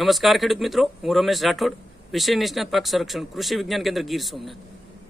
નમસ્કાર ખેડૂત મિત્રો, હું રમેશ રાઠોડ, વિષય નિષ્ણાત પાક સંરક્ષણ કૃષિ વિજ્ઞાન કેન્દ્ર ગીર સોમનાથ.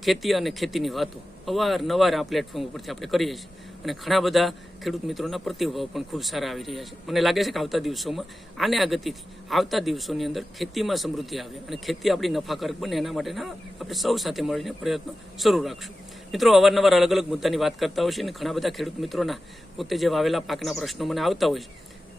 ખેતી અને ખેતીની વાતો અવારનવાર આ પ્લેટફોર્મ ઉપરથી આપણે કરીએ છીએ અને ઘણા બધા ખેડૂત મિત્રોના પ્રતિભાવ પણ ખૂબ સારા આવી રહ્યા છે. મને લાગે છે કે આવતા દિવસોમાં આને આ ગતિથી, આવતા દિવસોની અંદર ખેતીમાં સમૃદ્ધિ આવે અને ખેતી આપણી નફાકારક બને એના માટેના આપણે સૌ સાથે મળીને પ્રયત્નો શરૂ રાખશું. મિત્રો, અવારનવાર અલગ અલગ મુદ્દાની વાત કરતા હોય છે અને ઘણા બધા ખેડૂત મિત્રોના પોતે જે વાવેલા પાકના પ્રશ્નો મને આવતા હોય છે.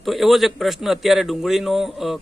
તો એવો જ એક પ્રશ્ન અત્યારે ડુંગળીનો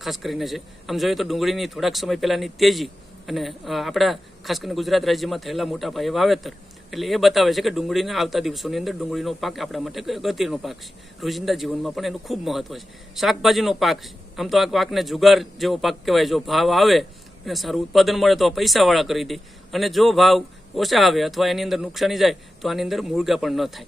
ખાસ કરીને છે. આમ જોઈએ તો ડુંગળીની થોડાક સમય પહેલાની તેજી અને આપણા ખાસ કરીને ગુજરાત રાજ્યમાં થયેલા મોટા પાયે વાવેતર, એટલે એ બતાવે છે કે ડુંગળીના આવતા દિવસોની અંદર ડુંગળીનો પાક આપણા માટે ગતિનો પાક છે. રોજિંદા જીવનમાં પણ એનું ખૂબ મહત્વ છે. શાકભાજીનો પાક છે. આમ તો આ પાકને જુગાર જેવો પાક કહેવાય, જો ભાવ આવે અને સારું ઉત્પાદન મળે તો પૈસાવાળા કરી દે. અને જો ભાવ ઓછા આવે અથવા એની અંદર નુકસાની જાય તો આની અંદર મૂળગા પણ ન થાય.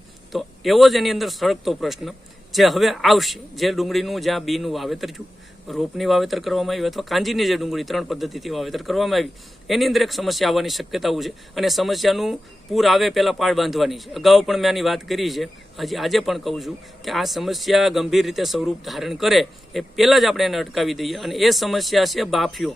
તો એવો જ એની અંદર સળગતો પ્રશ્ન જે હવે આવશે, જે ડુંગળીનું, જ્યાં બીનું વાવેતર થયું, રોપની વાવેતર કરવામાં આવ્યું અથવા કાંજીની જે ડુંગળી ત્રણ પદ્ધતિથી વાવેતર કરવામાં આવી, એની અંદર એક સમસ્યા આવવાની શક્યતાઓ છે અને સમસ્યાનું પૂર આવે પહેલાં પાળ બાંધવાની છે. અગાઉ પણ મેં આની વાત કરી છે. હજી આજે પણ કહું છું કે આ સમસ્યા ગંભીર રીતે સ્વરૂપ ધારણ કરે એ પહેલાં જ આપણે એને અટકાવી દઈએ અને એ સમસ્યા છે બાફિયો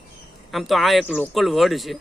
આમ તો આ એક લોકલ વર્ડ છે.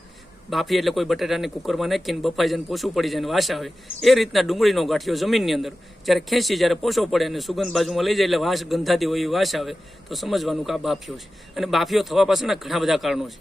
બાફી એટલે કોઈ બટેટાને કુકરમાં નાખીને બફાઈ જાય પોસવું પડી જાય વાસ આવે એ રીતના ડુંગળીનો ગાંઠિયો જમીનની અંદર. જ્યારે ખેંચી જ્યારે પોસો પડે અને સુગંધ બાજુમાં લઈ જાય એટલે વાસ ગંધાતી હોય એવી વાસ આવે, તો સમજવાનું કે આ બાફીઓ છે. અને બાફીઓ થવા પાછળના ઘણા બધા કારણો છે.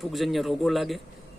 ફૂગજન્ય રોગો લાગે,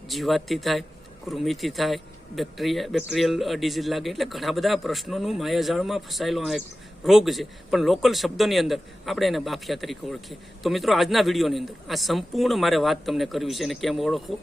જીવાતથી થાય, કૃમિથી થાય, બેક્ટેરિયા, બેક્ટેરિયલ ડિઝીઝ લાગે એટલે ઘણા બધા પ્રશ્નોનું માયાજાળમાં ફસાયેલો આ એક રોગ છે. પણ લોકલ શબ્દોની અંદર આપણે એને બાફિયા તરીકે ઓળખીએ. તો મિત્રો, આજના વિડીયોની અંદર આ સંપૂર્ણ મારે વાત તમને કરવી છે અને કેમ ઓળખવો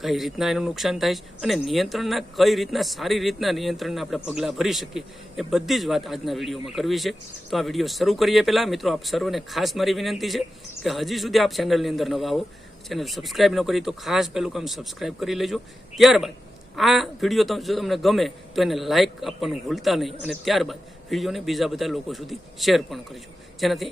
કઈ રીતના એનું નુકસાન થાય છે અને નિયંત્રણના કઈ રીતના સારી રીતના નિયંત્રણના આપણે પગલાં ભરી શકીએ એ બધી જ વાત આજના વિડીયોમાં કરવી છે. તો આ વીડિયો શરૂ કરીએ પહેલાં. મિત્રો, આપ સર્વને ખાસ મારી વિનંતી છે કે હજી સુધી આપ ચેનલની અંદર નવા આવો ચેનલ સબસ્ક્રાઈબ ન કરી તો ખાસ પહેલું કામ સબસ્ક્રાઈબ કરી લેજો. ત્યારબાદ આ વીડિયો જો તમને ગમે તો એને લાઇક આપવાનું ભૂલતા નહીં અને ત્યારબાદ વિડીયોને બીજા બધા લોકો સુધી શેર પણ કરજો. જેનાથી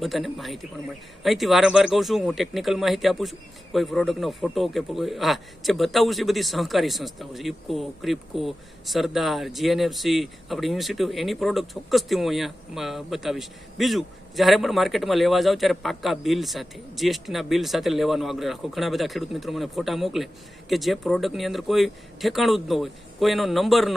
બધાને માહિતી પણ મળે. અહીંથી વારંવાર કહું છું, હું ટેકનિકલ માહિતી આપું છું. કોઈ પ્રોડક્ટનો ફોટો કે હા, જે બતાવું છું એ બધી સહકારી સંસ્થાઓ છે. ઇફકો ક્રિપકો સરદાર જીએનએફસી આપણી યુનિવર્સિટી એની પ્રોડક્ટ ચોક્કસથી હું અહીંયા બતાવીશ. બીજું, જ્યારે પણ માર્કેટમાં લેવા જાઓ, ત્યારે પાક્કા બિલ સાથે જીએસટીના બિલ સાથે લેવાનો આગ્રહ રાખો. ઘણા બધા ખેડૂત મિત્રો મને ફોટા મોકલે કે જે પ્રોડક્ટની અંદર કોઈ ઠેકાણું જ ન હોય. કોઈ એનો નંબર ન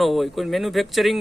હોય, કોઈ મેન્યુફેક્ચરિંગ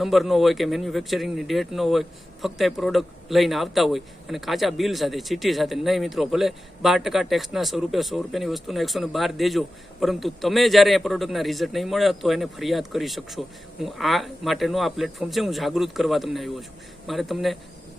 નંબર ન હોય કે મેન્યુફેક્ચરિંગની ડેટ ન હોય, ફક્ત એ પ્રોડક્ટ લઈને આવતા હોય અને કાચા બિલ સાથે, ચીઠી સાથે, નહીં મિત્રો, ભલે બાર ટકા ટેક્સના સ્વરૂપે સો રૂપિયાની વસ્તુનો એકસો ને બાર દેજો, પરંતુ તમે જ્યારે એ પ્રોડક્ટના રિઝલ્ટ નહીં મળે તો એને ફરિયાદ કરી શકશો. હું આ માટેનો આ પ્લેટફોર્મ છે, હું જાગૃત કરવા તમને આવ્યો છું. મારે તમને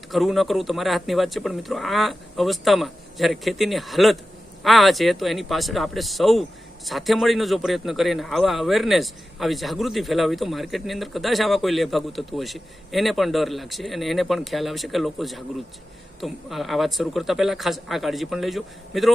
કરવું ન કરવું તમારા હાથની વાત છે, પણ મિત્રો, આ અવસ્થામાં જ્યારે ખેતીની હાલત આ છે, તો એની પાછળ આપણે સૌ સાથે મળીને જો પ્રયત્ન કરીએ ને આવા અવેરનેસ આવી જાગૃતિ ફેલાવી તો માર્કેટની અંદર કદાચ આવા કોઈ લેભાગુ થતું હશે. એને પણ ડર લાગશે અને એને પણ ખ્યાલ આવશે કે લોકો જાગૃત છે. તો આ વાત શરૂ કરતા પહેલા ખાસ આ કાળજી પણ લેજો. મિત્રો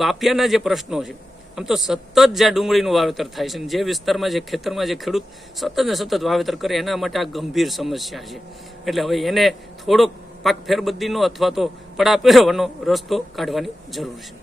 બાપિયાના જે પ્રશ્નો છે, આમ તો સતત જ્યાં ડુંગળીનું વાવેતર થાય છે જે વિસ્તારમાં, જે ખેતરમાં જે ખેડૂત સતત ને સતત વાવેતર કરે, એના માટે આ ગંભીર સમસ્યા છે. એટલે હવે એને થોડોક પાક ફેરબદલીનો અથવા તો પડા પહેરવાનો રસ્તો કાઢવાની જરૂર છે.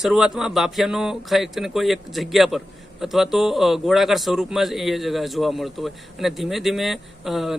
શરૂઆતમાં બાફિયાનો ખાય કોઈ એક જગ્યા પર અથવા તો ગોળાકાર સ્વરૂપમાં જ એ જગ્યા જોવા મળતો હોય. અને ધીમે ધીમે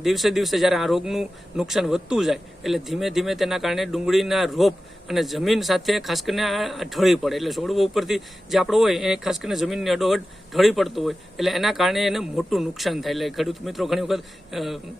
દિવસે દિવસે જ્યારે આ રોગનું નુકસાન વધતું જાય, એટલે ધીમે ધીમે તેના કારણે ડુંગળીના રોપ અને જમીન સાથે ખાસ કરીને આ ઢળી પડે. એટલે છોડવો ઉપરથી જે આપણો હોય, એ ખાસ કરીને જમીનની અડોઅડ ઢળી પડતું હોય. એટલે એના કારણે એને મોટું નુકસાન થાય. એટલે ખેડૂત મિત્રો, ઘણી વખત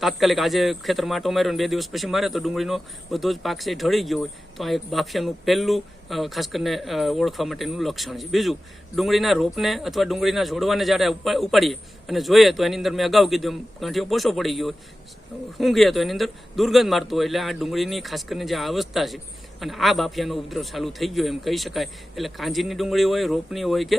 તાત્કાલિક આજે ખેતરમાં માટો માર્યો બે દિવસ પછી મારે તો ડુંગળીનો બધો જ પાક છે ઢળી ગયો હોય. તો આ એક બાફિયાનું પહેલું ખાસ કરીને ઓળખવા માટેનું લક્ષણ છે. બીજું, ડુંગળીના રોપને અથવા ડુંગળીના છોડવાને જ્યારે ઉપા- ઉપાડીએ અને જોઈએ તો એની અંદર મેં અગાઉ કીધું ગાંઠીઓ પોસો પડી ગયો હોય. ઊંઘીએ તો એની અંદર દુર્ગંધ મારતું હોય. એટલે આ ડુંગળીની ખાસ કરીને જે અવસ્થા છે અને આ બાફિયાનો ઉપદ્રવ ચાલુ થઈ ગયો એમ કહી શકાય. એટલે કાંજીની ડુંગળી હોય રોપની હોય કે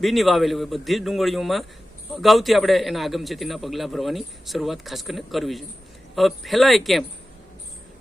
બીની વાવેલી હોય, બધી જ ડુંગળીઓમાં અગાઉથી આપણે એના આગમચેતીના પગલાં ભરવાની શરૂઆત ખાસ કરીને કરવી જોઈએ. હવે ફેલાય કેમ?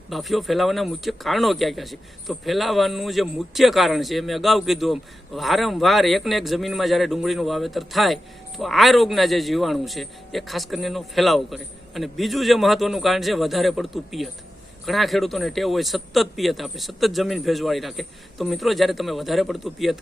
બાફીઓ ફેલાવાના મુખ્ય કારણો ક્યાં ક્યાં છે? તો ફેલાવાનું જે મુખ્ય કારણ છે, મેં અગાઉ કીધું એમ, વારંવાર એકને એક જમીનમાં જ્યારે ડુંગળીનું વાવેતર થાય, તો આ રોગના જે જીવાણુ છે, એ ખાસ કરીને એનો ફેલાવો કરે. અને બીજું જે મહત્વનું કારણ છે, વધારે પડતું પિયત. ઘણા ખેડૂતોને ટેવ હોય, સતત પિયત આપે, સતત જમીન ભેજવાળી રાખે. તો મિત્રો, જ્યારે તમે વધારે પડતું પિયત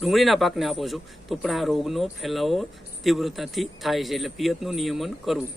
ડુંગળીના પાકને આપો છો, તો પણ આ રોગનો ફેલાવો તીવ્રતાથી થાય છે. એટલે પિયતનું નિયમન કરવું.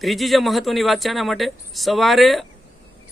ત્રીજી જે મહત્વની વાત છે, આના માટે સવારે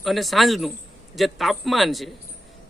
અને સાંજનું જે તાપમાન છે,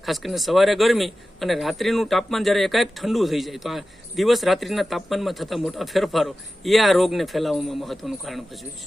ખાસ કરીને સવારે ગરમી અને રાત્રિનું તાપમાન જ્યારે એકાએક ઠંડુ થઈ જાય, તો આ દિવસ રાત્રિના તાપમાનમાં થતા મોટા ફેરફારો, એ આ રોગને ફેલાવવામાં મહત્વનું કારણ ભજવે છે.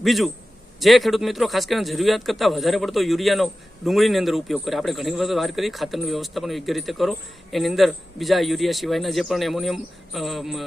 બીજું જે ખેડૂત મિત્રો ખાસ કરીને જરૂરિયાત કરતાં વધારે પડતો યુરિયાનો ડુંગળીની અંદર ઉપયોગ કરે. આપણે ઘણી વખત વાત કરી, ખાતરનું વ્યવસ્થાપન યોગ્ય રીતે કરો. એની અંદર બીજા યુરિયા સિવાયના જે પણ એમોનિયમ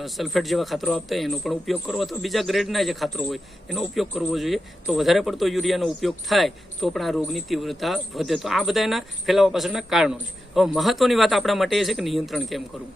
સલ્ફેટ જેવા ખાતરો આપતા એનો પણ ઉપયોગ કરો અથવા બીજા ગ્રેડના જે ખાતરો હોય એનો ઉપયોગ કરવો જોઈએ. તો વધારે પડતો યુરિયાનો ઉપયોગ થાય તો પણ આ રોગની તીવ્રતા વધે. તો આ બધા એના ફેલાવા પાછળના કારણો છે. હવે મહત્વની વાત આપણા માટે એ છે કે નિયંત્રણ કેમ કરવું?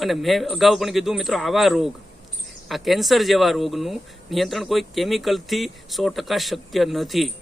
અને મેં અગાઉ પણ કીધું, મિત્રો, આવા રોગ આ કેન્સર જેવા રોગનું નિયંત્રણ કોઈ કેમિકલથી સો ટકા શક્ય નથી.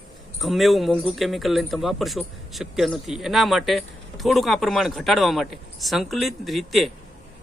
ગમે એવું મોંઘું કેમિકલ લઈને તમે વાપરશો, શક્ય નથી. એના માટે થોડુંક આ પ્રમાણ ઘટાડવા માટે સંકલિત રીતે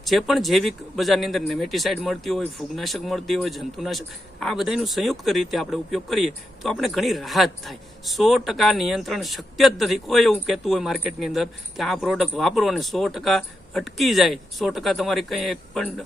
જે પણ જૈવિક બજારની અંદર નેમેટિસાઇડ મળતી હોય, ફૂગનાશક મળતી હોય, જંતુનાશક, આ બધાનું સંયુક્ત રીતે આપણે ઉપયોગ કરીએ તો આપણે ઘણી રાહત થાય. સો ટકા નિયંત્રણ શક્ય જ નથી. કોઈ એવું કહેતું હોય માર્કેટની અંદર કે આ પ્રોડક્ટ વાપરો અને સો ટકા અટકી જાય. સો ટકા તમારી કંઈ એક પણ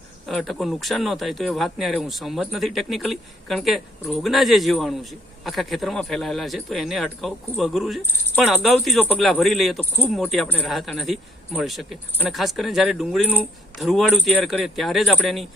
ટકો નુકસાન ન થાય તો એ વાતને અરે હું સહમત નથી ટેકનિકલી. કારણ કે રોગના જે જીવાણુ છે આખા ખેતરમાં ફેલાયેલા છે, તો એને અટકાવવું ખૂબ અઘરું છે. પણ અગાઉથી જો પગલાં ભરી લઈએ તો ખૂબ મોટી આપણે રાહત આનાથી મળી શકે. અને ખાસ કરીને જ્યારે ડુંગળીનું ધરુવાડું તૈયાર કરીએ, ત્યારે જ આપણે એની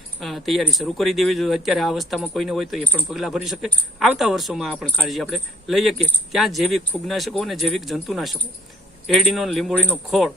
તૈયારી શરૂ કરી દેવી જોઈએ. અત્યારે આ અવસ્થામાં કોઈને હોય તો એ પણ પગલાં ભરી શકે. આવતા વર્ષોમાં આ પણ કાળજી આપણે લઈએ કે ત્યાં જૈવિક ફૂગનાશકો અને જૈવિક જંતુનાશકો. એરડીનો લીંબોળીનો ખોળ,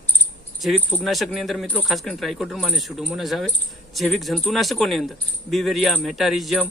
જૈવિક ફૂગનાશકની અંદર મિત્રો ખાસ કરીને ટ્રાઇકોડ્રમા અને સુડોમોનાસ આવે. જૈવિક જંતુનાશકોની અંદર બિવેરિયા, મેટારિઝિયમ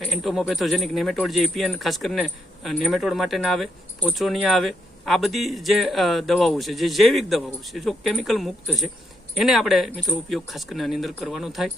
એન્ટોમોપેથોજેનિક નેમેટોડ જે ઇપીએન ખાસ કરીને નેમેટોડ માટેના આવે, પોચોનિયા આવે, આ બધી જે દવાઓ છે, જે જૈવિક દવાઓ છે, જો કેમિકલ મુક્ત છે, એને આપણે મિત્રો ઉપયોગ ખાસ કરીને આની અંદર કરવાનો થાય.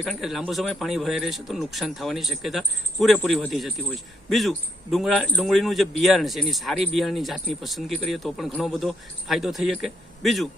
કારણ કે લાંબો સમય પાણી ભરાઈ રહેશે તો નુકસાન થવાની શક્યતા પૂરેપૂરી વધી જતી હોય છે. બીજું, ડુંગળા, ડુંગળીનું જે બિયારણ છે, એની સારી બિયારણની જાતની પસંદગી કરીએ તો પણ ઘણો બધો ફાયદો થઈ શકે. બીજું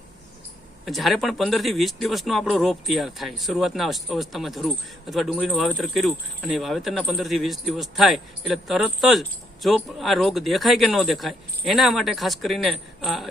જ્યારે પણ પંદરથી વીસ દિવસનો આપણો રોપ તૈયાર થાય, શરૂઆતના અવસ્થામાં ધરું અથવા ડુંગળીનું વાવેતર કર્યું અને વાવેતરના પંદરથી વીસ દિવસ થાય, એટલે તરત જ જો આ રોગ દેખાય કે ન દેખાય, એના માટે ખાસ કરીને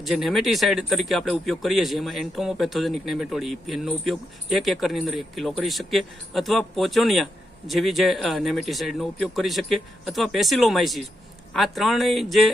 જે નેમેટીસાઇડ તરીકે આપણે ઉપયોગ કરીએ છીએ, એમાં એન્ટોમોપેથોજેનિક નેમેટોડ ઇપીએનનો ઉપયોગ એક એકરની અંદર એક કિલો કરી શકીએ, અથવા પોચોનિયા જેવી જે નેમેટીસાઇડનો ઉપયોગ કરી શકીએ, અથવા પેસિલોમાઇસિસ. આ ત્રણેય જે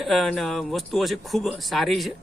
વસ્તુઓ છે, ખૂબ સારી છે.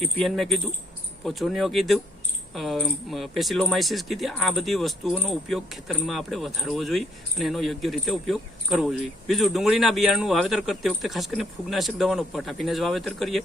ઇપીએન મેં કીધું પોચોનિયો કીધું પેસિલોમાઇસિસ કીધી. આ બધી વસ્તુઓનો ઉપયોગ ખેતરમાં આપણે વધારવો જોઈએ અને એનો યોગ્ય રીતે ઉપયોગ કરવો જોઈએ. બીજું, ડુંગળીના બિયારણનું વાવેતર કરતી વખતે ખાસ કરીને ફૂગનાશક દવાનો પટ આપીને જ વાવેતર કરીએ.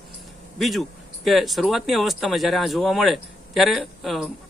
બીજું, કે શરૂઆતની અવસ્થામાં જ્યારે આ જોવા મળે, ત્યારે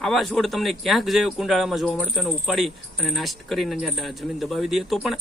આવા છોડ તમને ક્યાંક જે કુંડાળામાં જોવા મળે તો એને ઉપાડી અને નાશ કરીને ત્યાં જમીન દબાવી દઈએ. તો પણ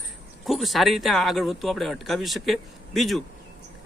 ખૂબ સારી રીતે આગળ વધતું આપણે અટકાવી શકીએ. બીજું,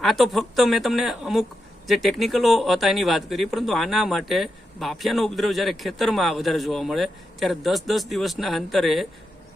આ તો ફક્ત મેં તમને અમુક જે ટેકનિકલો હતા એની વાત કરી, પરંતુ આના માટે બાફિયાનો ઉપદ્રવ જ્યારે ખેતરમાં વધારે જોવા મળે, ત્યારે દસ દસ દિવસના અંતરે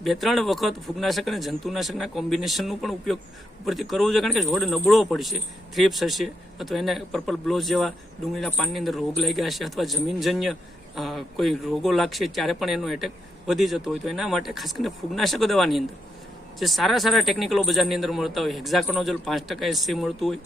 બે ત્રણ વખત ફૂગનાશક અને જંતુનાશકના કોમ્બિનેશનનો પણ ઉપયોગ ઉપરથી કરવો જોઈએ, કારણ કે જોડ નબળો પડશે, થ્રીપ્સ હશે, અથવા એને પર્પલ બ્લોઝ જેવા ડુંગળીના પાનની અંદર રોગ લાગ્યા હશે, અથવા જમીનજન્ય કોઈ રોગો લાગશે, ત્યારે પણ એનો એટેક વધી જતો હોય. તો એના માટે ખાસ કરીને ફૂગનાશક દવાની અંદર, જે સારા સારા ટેકનિકલો બજારની અંદર મળતા હોય હેક્ઝાકોનોઝોલ પાંચ ટકા એસસી મળતું હોય,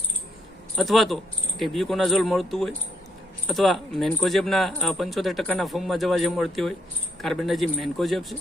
અથવા તો ટેબ્યુકોનાઝોલ મળતું હોય અથવા મેન્કોજેબના પંચોતેર ટકાના ફોર્મમાં જવા જે મળતી હોય. કાર્બેન્ડાજી મેન્કોજેબ છે.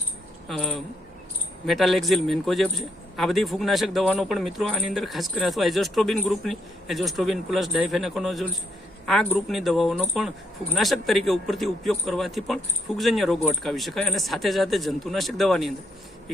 મેટાલેક્ઝિલ મેન્કોજેબ છે. આ બધી ફૂગનાશક દવાનો પણ મિત્રો આની અંદર ખાસ કરીને અથવા એજોસ્ટ્રોબિન ગ્રુપની એજોસ્ટ્રોબિન પ્લસ ડાયફેનાકોનોઝોલ છે. આ ગ્રુપની દવાઓનો પણ ફૂગનાશક તરીકે ઉપરથી ઉપયોગ કરવાથી પણ ફૂગજન્ય રોગો અટકાવી શકાય અને સાથે સાથે જંતુનાશક દવાની અંદર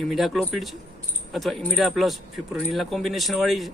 ઇમિડાક્લોપિડ છે અથવા ઇમિડા પ્લસ ફિપ્રોનિલના કોમ્બિનેશનવાળી છે.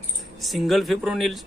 સિંગલ ફિપ્રોનિલ છે.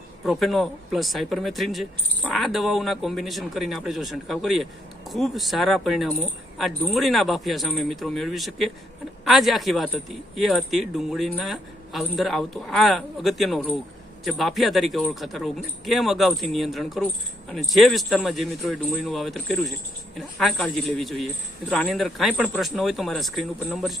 પ્રોફેનો પ્લસ સાયપરમેથ્રિન છે. તો આ દવાઓના કોમ્બિનેશન કરીને આપણે જો છંટકાવ કરીએ તો ખૂબ સારા પરિણામો આ ડુંગળીના બાફિયા સામે મિત્રો મેળવી શકીએ. અને આ જે આખી વાત હતી, એ હતી ડુંગળીના અંદર આવતો આ અગત્યનો રોગ, જે બાફિયા તરીકે ઓળખાતા રોગને કેમ અગાઉથી નિયંત્રણ કરવું? અને જે વિસ્તારમાં જે મિત્રોએ ડુંગળીનું વાવેતર કર્યું છે, એને આ કાળજી લેવી જોઈએ. મિત્રો, આની અંદર કાંઈ પણ પ્રશ્ન હોય તો મારા સ્ક્રીન ઉપર નંબર છે.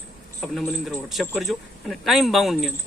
આપ નંબરની અંદર વોટ્સએપ કરજો. અને ટાઈમ બાઉન્ડની અંદર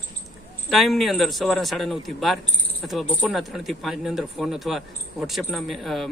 ટાઈમની અંદર સવારના સાડા નવથી બાર અથવા બપોરના ત્રણથી પાંચની અંદર ફોન અથવા વોટ્સએપના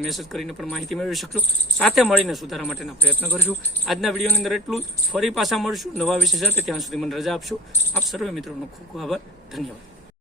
મેસેજ કરીને પણ માહિતી મેળવી શકશો. સાથે મળીને સુધારા માટેના પ્રયત્ન કરશું. આજના વિડીયોની અંદર એટલું. ફરી પાછા મળશું નવા વિષય સાથે. ત્યાં સુધી મને રજા આપશો. આપ સર્વે મિત્રોનો ખૂબ ખૂબ આભાર. ધન્યવાદ.